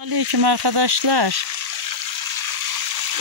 Aleyküm arkadaşlar.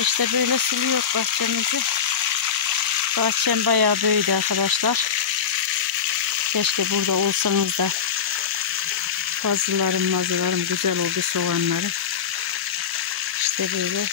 İşte böyle suluyor bahçemizi. Bahçem bayağı büyüdü arkadaşlar. Keşke burada olsanız da fazlalarım mazılarım güzel oldu soğanlarım. İşte böyle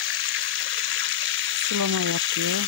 sulama yapıyor.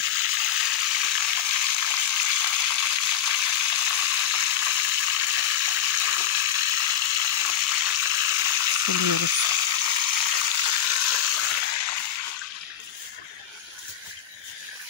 Suluyoruz.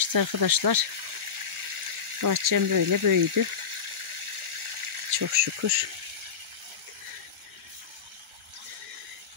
İşte arkadaşlar bahçem böyle büyüdü. Çok şükür.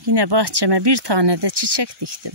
Yine bahçeme bir tane de çiçek diktim.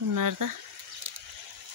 Bunlar da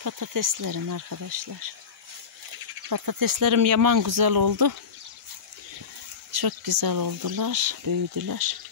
patateslerim arkadaşlar. Patateslerim yaman güzel oldu. Çok güzel oldular, büyüdüler.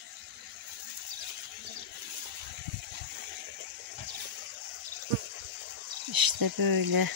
İşte böyle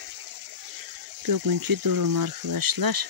bugünkü durum arkadaşlar.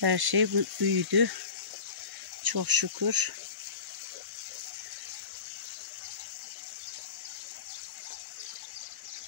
Her şey bü- büyüdü. Çok şükür.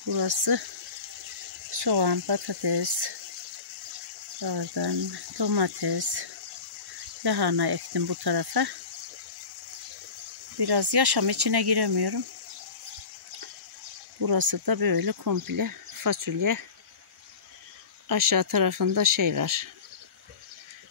Burası soğan, patates, oradan domates, lahana ektim bu tarafa. Biraz yaşam içine giremiyorum. Burası da böyle komple fasulye. Aşağı tarafında şey var.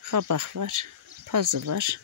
Kabak var. Pazı var.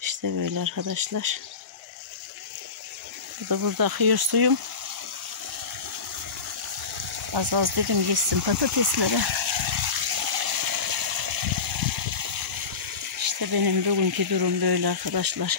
İşte böyle arkadaşlar. Bu da burada akıyor suyum. Az az dedim geçsin patateslere. İşte benim bugünkü durum böyle arkadaşlar.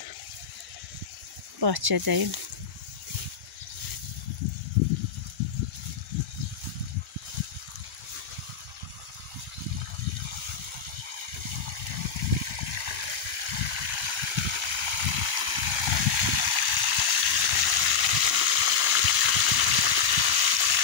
Bahçedeyim.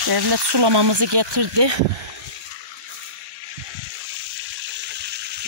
Devlet sulamamızı getirdi.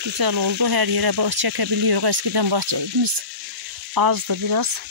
Güzel oldu. Her yere bahçe çekebiliyor. Eskiden bahçemiz azdı biraz.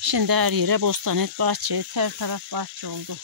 Şimdi her yere bostanet, bahçe, her taraf bahçe oldu.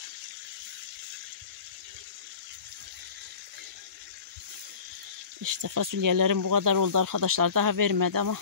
İşte fasulyelerim bu kadar oldu arkadaşlar. Daha vermedi ama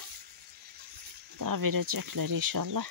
daha verecekler inşallah.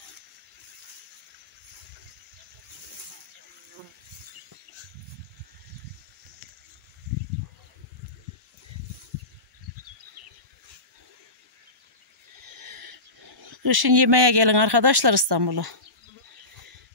Kışın yemeğe gelin arkadaşlar İstanbul'a.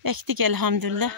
Ektik elhamdülillah.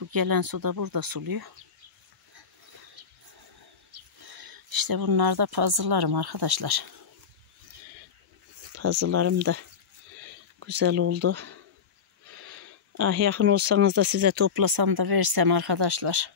Bu gelen su da burada suluyor. İşte bunlar da pazılarım arkadaşlar. Pazılarım da güzel oldu. Ah yakın olsanız da size toplasam da versem arkadaşlar.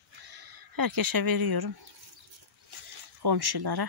Herkese veriyorum. Komşulara.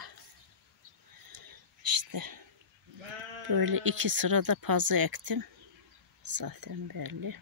İşte böyle iki sırada pazı ektim. Zaten belli.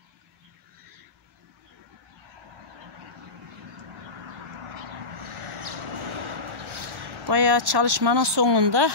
Bayağı çalışmanın sonunda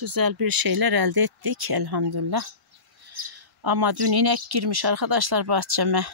güzel bir şeyler elde ettik elhamdülillah. Ama dün inek girmiş arkadaşlar bahçeme.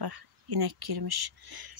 Bak inek girmiş.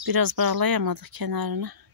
Biraz bağlayamadık kenarını.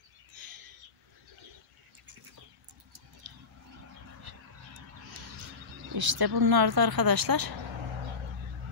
İşte bunlar da arkadaşlar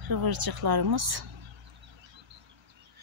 kıvırcıklarımız.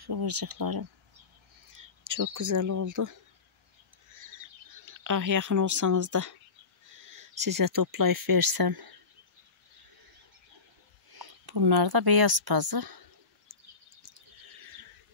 Kıvırcıklarım. Çok güzel oldu. Ah yakın olsanız da size toplayıp versem. Bunlar da beyaz pazı.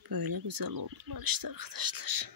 Böyle güzel oldular işte arkadaşlar.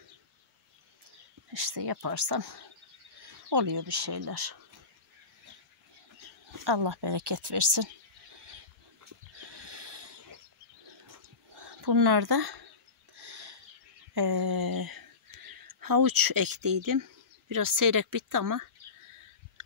İşte yaparsam oluyor bir şeyler. Allah bereket versin. Bunlar da eee, havuç ektiydim. Biraz seyrek bitti ama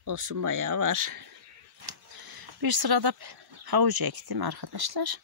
olsun bayağı var. Bir sırada havuç ektim arkadaşlar.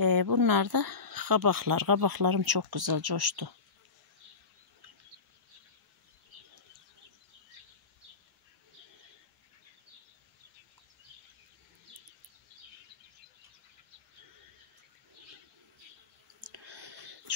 Ee, bunlar da kabaklar. Kabaklarım çok güzel coştu.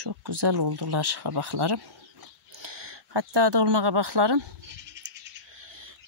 Çok güzel oldular kabaklarım. Hatta dolma kabaklarım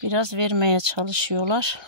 biraz vermeye çalışıyorlar.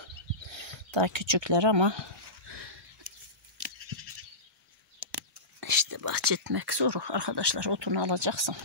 Daha küçükler ama işte bahçetmek zor arkadaşlar. Otunu alacaksın.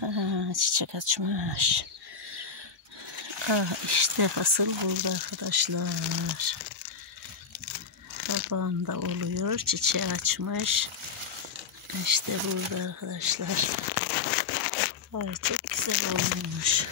Ha, çiçek açmış. Ha, işte asıl burada arkadaşlar. Kabağında oluyor. Çiçeği açmış. İşte burada arkadaşlar. Ay çok güzel olmuş.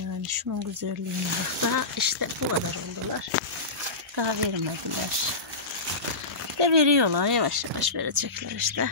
Yani şunun güzelliğine bak. Daha işte bu kadar oldular. Daha vermediler. De veriyorlar. Yavaş yavaş verecekler işte.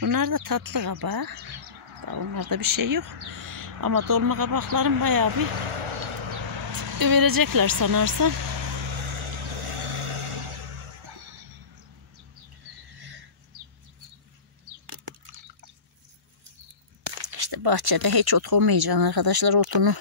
Bunlar da tatlı kabağı. Onlarda bir şey yok. Ama dolma kabakların bayağı bir verecekler sanarsam. Bahçede hiç ot olmayacaksın arkadaşlar otunu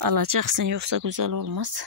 alacaksın yoksa güzel olmaz.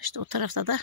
İşte o tarafta da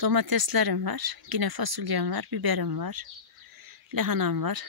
domateslerim var. Yine fasulyem var, biberim var. Lahanam var.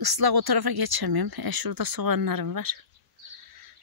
Islak o tarafa geçemiyorum. E şurada soğanlarım var.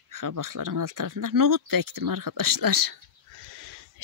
Kabakların alt tarafında. Nohut da ektim arkadaşlar.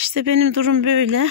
İşte benim durum böyle.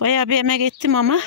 Bayağı bir emek ettim ama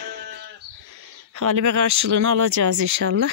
halibe karşılığını alacağız inşallah.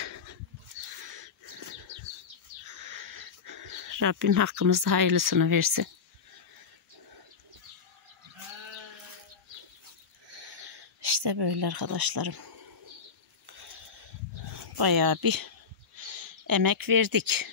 Rabbim hakkımızda hayırlısını versin. İşte böyle arkadaşlarım. Bayağı bir emek verdik.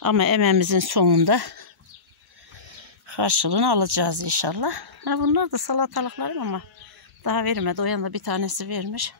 Ama emeğimizin sonunda karşılığını alacağız inşallah. Ha, bunlar da salatalıklarım ama daha vermedi. O yanda bir tanesi vermiş.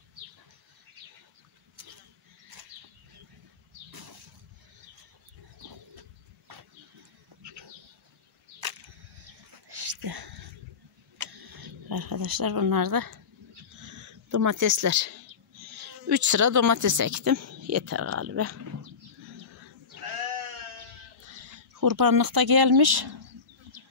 İşte arkadaşlar bunlar da domatesler. 3 sıra domates ektim. Yeter galiba. Kurbanlıkta gelmiş.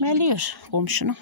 Meliyor komşunun.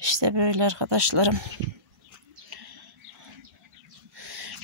İşte böyle arkadaşlarım.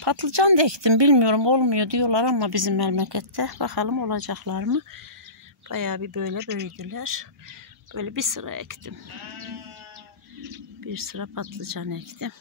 Patlıcan da. Bilmiyorum olmuyor diyorlar ama bizim memlekette. Bakalım olacaklar mı? Bayağı bir böyle büyüdüler. Böyle bir sıra ektim. Bir sıra patlıcan ektim.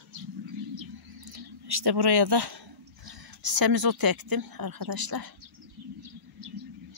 İşte buraya da semizot ektim arkadaşlar.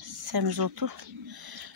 Semizotu.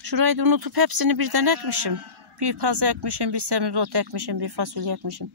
Şurayı da unutup hepsini birden ekmişim. Bir paz ekmişim, bir semizot ekmişim, bir fasulye ekmişim.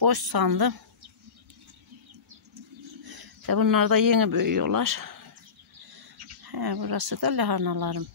Boş sandım. İşte bunlar da yeni büyüyorlar. He, burası da lahanalarım.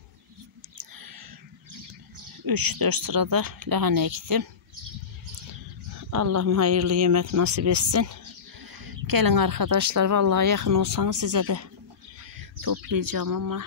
3-4 sırada lahana ektim. Allah'ım hayırlı yemek nasip etsin. Gelin arkadaşlar vallahi yakın olsanız size de toplayacağım ama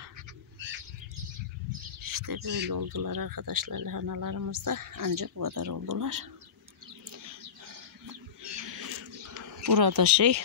işte böyle oldular arkadaşlar lahanalarımız da ancak bu kadar oldular. Burada şey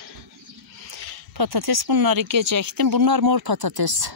patates bunları gece ektim. Bunlar mor patates.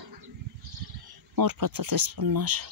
Mor patates bunlar.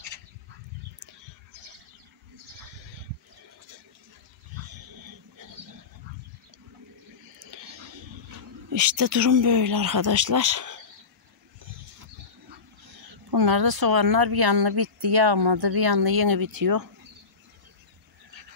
İşte durum böyle arkadaşlar. Bunlar da soğanlar bir yanına bitti, yağmadı, bir yanına yeni bitiyor.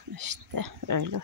İşte öyle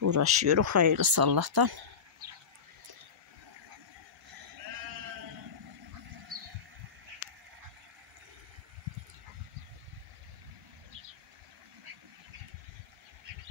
uğraşıyoruz hayırlısı Allah'tan.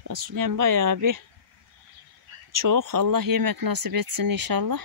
Fasulyem bayağı bir çok. Allah yemek nasip etsin inşallah.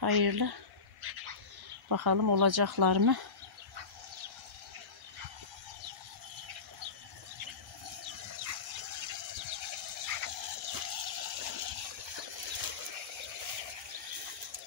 Hayırlı. Bakalım olacaklar mı?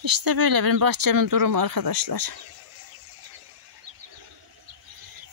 İşte böyle benim bahçemin durumu arkadaşlar.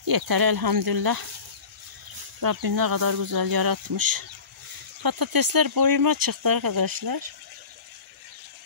Yeter elhamdülillah. Rabbim ne kadar güzel yaratmış. Patatesler boyuma çıktı arkadaşlar.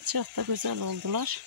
Çok da güzel oldular.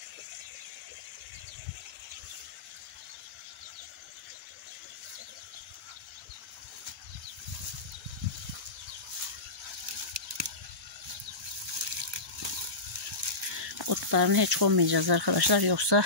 Otlarını hiç koymayacağız arkadaşlar. Yoksa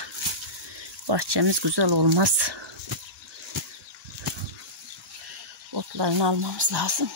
bahçemiz güzel olmaz. Otlarını almamız lazım.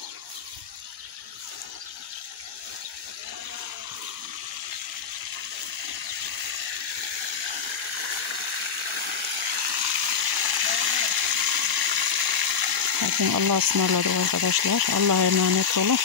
Bakın Allah ısmarladık arkadaşlar. Allah'a emanet olun.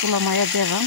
Sulamaya devam.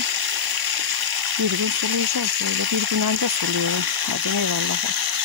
Bir gün sulayacağız böyle. Bir gün anca suluyorum. Hadi eyvallah.